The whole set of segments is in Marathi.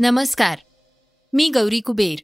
नमस्कार. मी गौरी कुबेर.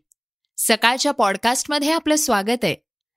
सकाळच्या पॉडकास्टमध्ये आपलं स्वागत आहे.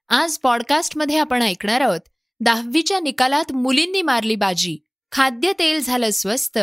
आज पॉडकास्टमध्ये आपण ऐकणार आहोत दहावीच्या निकालात मुलींनी मारली बाजी. खाद्य तेल झालं स्वस्त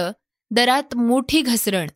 दरात मोठी घसरण.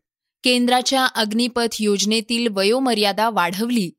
केंद्राच्या अग्निपथ योजनेतील वयोमर्यादा वाढवली.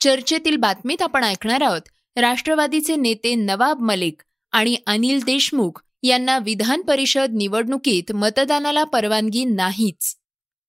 चर्चेतील बातमीत आपण ऐकणार आहोत राष्ट्रवादीचे नेते नवाब मलिक आणि अनिल देशमुख यांना विधान परिषद निवडणुकीत मतदानाला परवानगी नाहीच.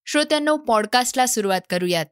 श्रोत्यांनो पॉडकास्टला सुरुवात करूयात.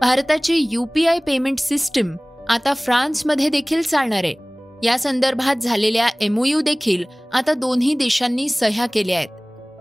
भारताची यूपीआय पेमेंट सिस्टीम आता फ्रान्समध्ये देखील चालणार आहे. या संदर्भात झालेल्या एमओयू देखील आता दोन्ही देशांनी सह्या केल्या आहेत.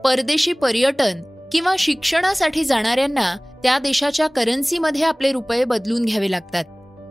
परदेशी पर्यटन किंवा शिक्षणासाठी जाणाऱ्यांना त्या देशाच्या करन्सीमध्ये आपले रुपये बदलून घ्यावे लागतात.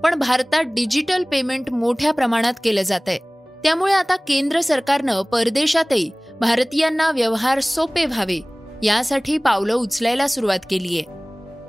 पण भारतात डिजिटल पेमेंट मोठ्या प्रमाणात केलं जात आहे. त्यामुळे आता केंद्र सरकारनं परदेशातही भारतीयांना व्यवहार सोपे व्हावे यासाठी पावलं उचलायला सुरुवात केलीय.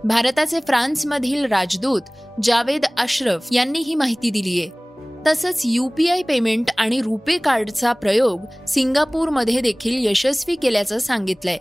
भारताचे फ्रान्समधील राजदूत जावेद अश्रफ यांनी ही माहिती दिलीय. तसंच यूपीआय पेमेंट आणि रुपे कार्डचा प्रयोग सिंगापूरमध्ये देखील यशस्वी केल्याचं सांगितलंय.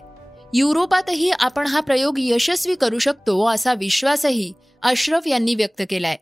युरोपातही आपण हा प्रयोग यशस्वी करू शकतो असा विश्वासही अश्रफ यांनी व्यक्त केलाय.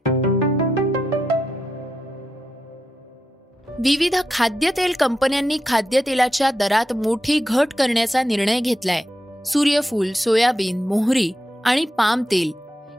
विविध खाद्यतेल कंपन्यांनी खाद्यतेलाच्या दरात मोठी घट करण्याचा निर्णय घेतलाय. सूर्यफूल सोयाबीन मोहरी आणि पाम तेल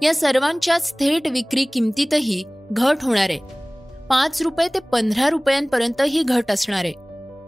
या सर्वांच्याच थेट विक्री किमतीतही घट होणार आहे. पाच रुपये ते पंधरा रुपयांपर्यंत ही घट असणार आहे.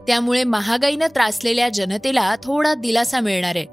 त्यामुळे महागाईनं त्रासलेल्या जनतेला थोडा दिलासा मिळणार आहे.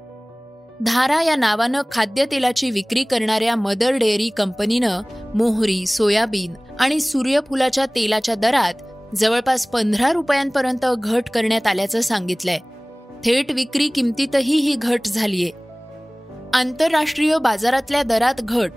धारा या नावानं खाद्यतेलाची विक्री करणाऱ्या मदर डेअरी कंपनीनं मोहरी सोयाबीन आणि सूर्यफुलाच्या तेलाच्या दरात जवळपास पंधरा रुपयांपर्यंत घट करण्यात आल्याचं सांगितलंय. थेट विक्री किमतीतही ही घट झालीय. आंतरराष्ट्रीय बाजारातल्या दरात घट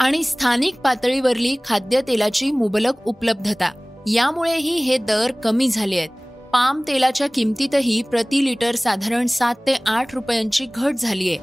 आणि स्थानिक पातळीवरली खाद्यतेलाची मुबलक उपलब्धता यामुळेही हे दर कमी झाले आहेत. पाम तेलाच्या किमतीतही प्रति लिटर साधारण सात ते आठ रुपयांची घट झालीय.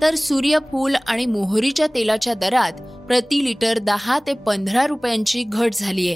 तर सूर्यफूल आणि मोहरीच्या तेलाच्या दरात प्रति लिटर दहा ते पंधरा रुपयांची घट झालीय.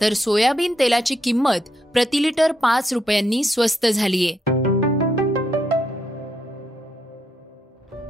तर सोयाबीन तेलाची किंमत प्रति लिटर पाच रुपयांनी स्वस्त झालीय.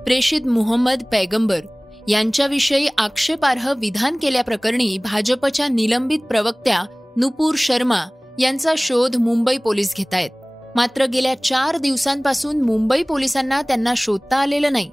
प्रेषित मुहम्मद पैगंबर यांच्याविषयी आक्षेपार्ह विधान केल्याप्रकरणी भाजपच्या निलंबित प्रवक्त्या नुपूर शर्मा यांचा शोध मुंबई पोलीस घेत आहेत. मात्र गेल्या चार दिवसांपासून मुंबई पोलिसांना त्यांना शोधता आलेलं नाही.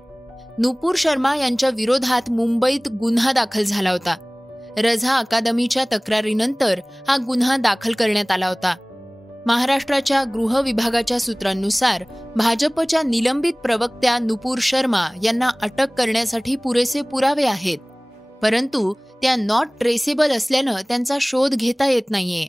नुपूर शर्मा यांच्या विरोधात मुंबईत गुन्हा दाखल झाला होता. रझा अकादमीच्या तक्रारीनंतर हा गुन्हा दाखल करण्यात आला होता. महाराष्ट्राच्या गृह विभागाच्या सूत्रांनुसार भाजपच्या निलंबित प्रवक्त्या नुपूर शर्मा यांना अटक करण्यासाठी पुरेसे पुरावे आहेत. परंतु त्या नॉट ट्रेसेबल असल्यानं त्यांचा शोध घेता येत नाहीये.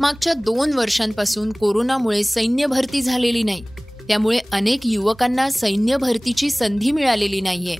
मागच्या दोन वर्षांपासून कोरोनामुळे सैन्य भरती झालेली नाही. त्यामुळे अनेक युवकांना सैन्य भरतीची संधी मिळालेली नाहीये.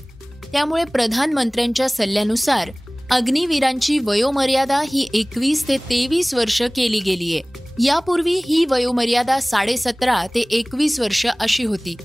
त्यामुळे प्रधानमंत्र्यांच्या सल्ल्यानुसार अग्निवीरांची वयोमर्यादा ही एकवीस ते तेवीस वर्ष केली गेलीय. यापूर्वी ही वयोमर्यादा साडेसतरा ते एकवीस वर्ष अशी होती.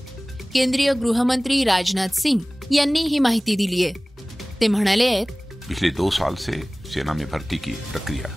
केंद्रीय गृहमंत्री राजनाथ सिंग यांनी ही माहिती दिली आहे ते म्हणाले आहेत पिछले दो साल से सेना में भर्ती की प्रक्रिया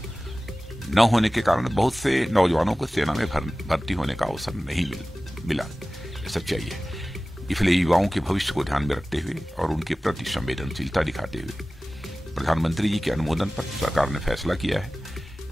न होने के कारण बहुत से नौजवानों को सेना में भर्ती होने का अवसर नहीं मिल, मिला। सच्चाई है। इसलिए युवाओं के भविष्य को ध्यान में रखते हुए और उनके प्रति संवेदनशीलता दिखाते हुए प्रधानमंत्री जी के अनुमोदन पर सरकार ने फैसला किया है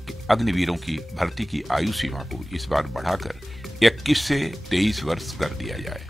कि अग्निवीरों की भर्ती की आयु सीमा को इस बार बढ़ाकर 21 से 23 वर्ष कर दिया जाए।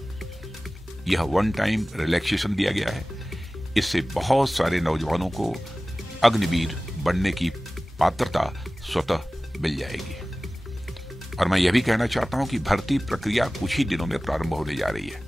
यह वन टाइम रिलैक्सेशन दिया गया है। इससे बहुत सारे नौजवानों को अग्निवीर बनने की पात्रता स्वतः मिल जाएगी। और मैं यह भी कहना चाहता हूँ कि भर्ती प्रक्रिया कुछ ही दिनों में प्रारंभ होने जा रही है।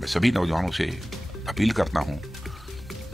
मैं सभी नौजवानों से अपील करता हूँ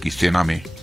कि सेना में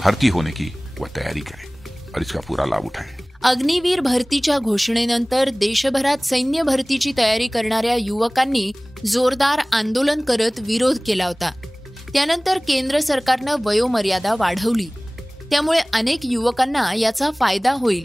भर्ती होने की वह तैयारी करें. और इसका पूरा लाभ उठाएं अग्निवीर भरतीच्या घोषणेनंतर देशभरात सैन्य भरतीची तयारी करणाऱ्या युवकांनी जोरदार आंदोलन करत विरोध केला होता. त्यानंतर केंद्र सरकारनं वयोमर्यादा वाढवली. त्यामुळे अनेक युवकांना याचा फायदा होईल.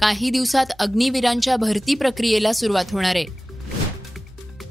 काही दिवसात अग्निवीरांच्या भरती प्रक्रियेला सुरुवात होणार आहे.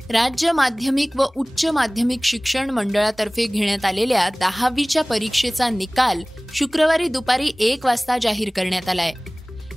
राज्य माध्यमिक व उच्च माध्यमिक शिक्षण मंडळातर्फे घेण्यात आलेल्या दहावीच्या परीक्षेचा निकाल शुक्रवारी दुपारी एक वाजता जाहीर करण्यात आलाय.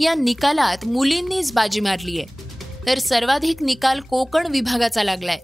या निकालात मुलींनीच बाजी मारली आहे. तर सर्वाधिक निकाल कोकण विभागाचा लागलाय.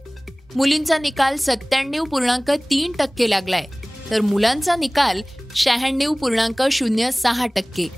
मुलींचा निकाल सत्त्याण्णव पूर्णांक तीन टक्के लागलाय. तर मुलांचा निकाल शहाण्णव पूर्णांक शून्य सहा टक्के.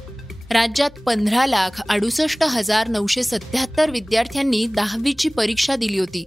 राज्यात पंधरा लाख अडुसष्ट हजार नऊशे सत्याहत्तर विद्यार्थ्यांनी दहावीची परीक्षा दिली होती.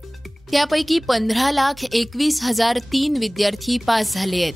त्यापैकी पंधरा लाख एकवीस हजार तीन विद्यार्थी पास झाले आहेत.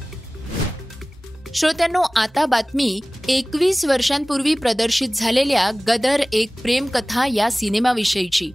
श्रोत्यांनो आता बातमी एकवीस वर्षांपूर्वी प्रदर्शित झालेल्या गदर एक प्रेमकथा या सिनेमाविषयीची.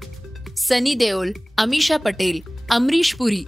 सनी देओल अमिषा पटेल अमरीश पुरी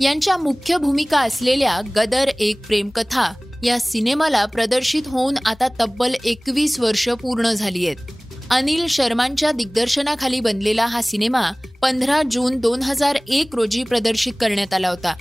यांच्या मुख्य भूमिका असलेल्या गदर एक प्रेमकथा या सिनेमाला प्रदर्शित होऊन आता तब्बल एकवीस वर्ष पूर्ण झाली आहेत. अनिल शर्मांच्या दिग्दर्शनाखाली बनलेला हा सिनेमा पंधरा जून दोन हजार एक रोजी प्रदर्शित करण्यात आला होता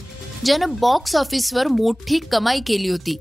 ज्यानं बॉक्स ऑफिसवर मोठी कमाई केली होती.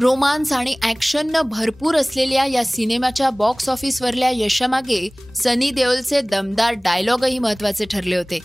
रोमांस आणि ॲक्शननं भरपूर असलेल्या या सिनेमाच्या बॉक्स ऑफिसवरल्या यशामागे सनी देओलचे दमदार डायलॉगही महत्त्वाचे ठरले होते.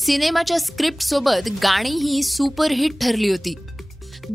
सिनेमाच्या स्क्रिप्टसोबत गाणीही सुपरहिट ठरली होती.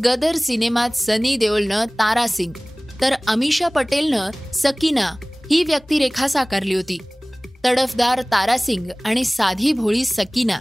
गदर सिनेमात सनी देओलनं तारा सिंग तर अमिषा पटेलनं सकीना ही व्यक्तिरेखा साकारली होती. तडफदार तारासिंग आणि साधी भोळी सकीना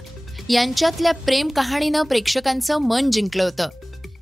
यांच्यातल्या प्रेम कहाणीनं प्रेक्षकांचं मन जिंकलं होतं.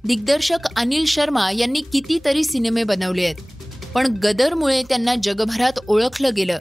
दिग्दर्शक अनिल शर्मा यांनी कितीतरी सिनेमे बनवले आहेत पण गदरमुळे त्यांना जगभरात ओळखलं गेलं.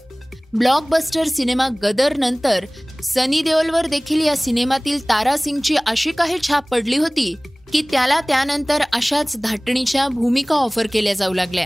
ब्लॉकबस्टर सिनेमा गदर नंतर सनी देओलवर देखील या सिनेमातील तारा सिंगची अशी काही छाप पडली होती की त्याला त्यानंतर अशाच धाटणीच्या भूमिका ऑफर केल्या जाऊ लागल्या.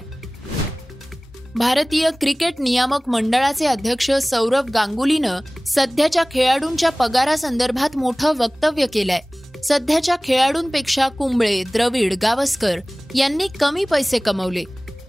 भारतीय क्रिकेट नियामक मंडळाचे अध्यक्ष सौरव गांगुलीनं सध्याच्या खेळाडूंच्या पगारासंदर्भात मोठं वक्तव्य केलंय. सध्याच्या खेळाडूंपेक्षा कुंबळे द्रविड गावस्कर यांनी कमी पैसे कमवले.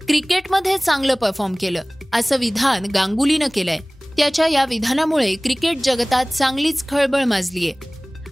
क्रिकेटमध्ये चांगलं परफॉर्म केलं असं विधान गांगुलीनं केलंय. त्याच्या या विधानामुळे क्रिकेट जगतात चांगलीच खळबळ माजलीय.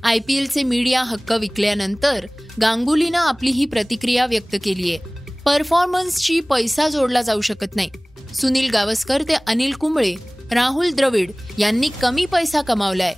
आय पी एलचे मीडिया हक्क विकल्यानंतर गांगुलीनं आपली ही प्रतिक्रिया व्यक्त केलीय. परफॉर्मन्सची पैसा जोडला जाऊ शकत नाही. सुनील गावस्कर ते अनिल कुंबळे राहुल द्रविड यांनी कमी पैसा कमावलाय.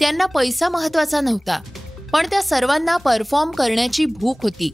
त्यांना पैसा महत्त्वाचा नव्हता पण त्या सर्वांना परफॉर्म करण्याची भूक होती.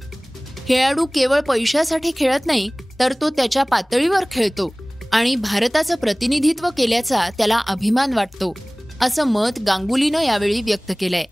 खेळाडू केवळ पैशासाठी खेळत नाही तर तो त्याच्या पातळीवर खेळतो आणि भारताचं प्रतिनिधित्व केल्याचा त्याला अभिमान वाटतो असं मत गांगुलीनं यावेळी व्यक्त केलंय.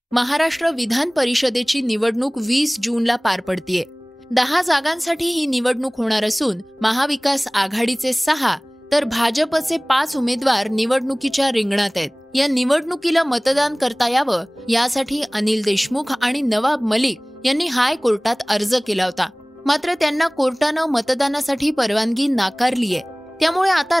महाराष्ट्र विधान परिषदेची निवडणूक वीस जूनला पार पडतीये. दहा जागांसाठी ही निवडणूक होणार असून महाविकास आघाडीचे सहा तर भाजपचे पाच उमेदवार निवडणुकीच्या रिंगणात आहेत. या निवडणुकीला मतदान करता यावं यासाठी अनिल देशमुख आणि नवाब मलिक यांनी हाय कोर्टात अर्ज केला होता. मात्र त्यांना कोर्टानं मतदानासाठी परवानगी नाकारली आहे त्यामुळे आता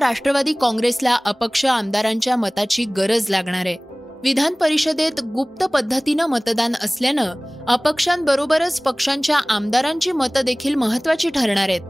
राष्ट्रवादी काँग्रेसला अपक्ष आमदारांच्या मताची गरज लागणार आहे. विधान परिषदेत गुप्त पद्धतीनं मतदान असल्यानं अपक्षांबरोबरच पक्षांच्या आमदारांची मतं देखील महत्वाची ठरणार आहेत.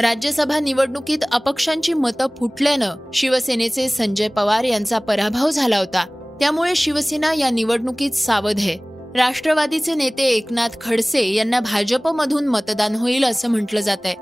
राज्यसभा निवडणुकीत अपक्षांची मतं फुटल्यानं शिवसेनेचे संजय पवार यांचा पराभव झाला होता. त्यामुळे शिवसेना या निवडणुकीत सावध आहे. राष्ट्रवादीचे नेते एकनाथ खडसे यांना भाजपमधून मतदान होईल असं म्हटलं जात आहे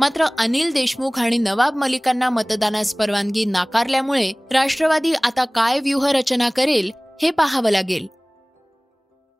मात्र अनिल देशमुख आणि नवाब मलिकांना मतदानास परवानगी नाकारल्यामुळे राष्ट्रवादी आता काय व्यूहरचना करेल हे पाहावं लागेल.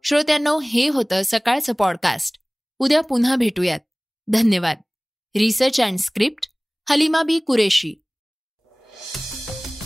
श्रोत्यांनो हे होतं सकाळचं पॉडकास्ट उद्या पुन्हा भेटूयात. धन्यवाद. Research and script Halima Bi Qureshi.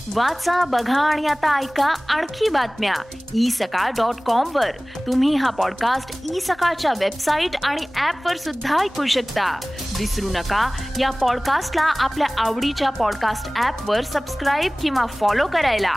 वाचा बघा आणि आता ऐका आणखी बातम्या. ई सकाळ डॉट कॉम वर. तुम्ही हा पॉडकास्ट ई सकाळच्या वेबसाईट आणि ऍप वर सुद्धा ऐकू शकता. विसरू नका या पॉडकास्टला आपल्या आवडीच्या पॉडकास्ट ऍप वर सबस्क्राईब किंवा फॉलो करायला.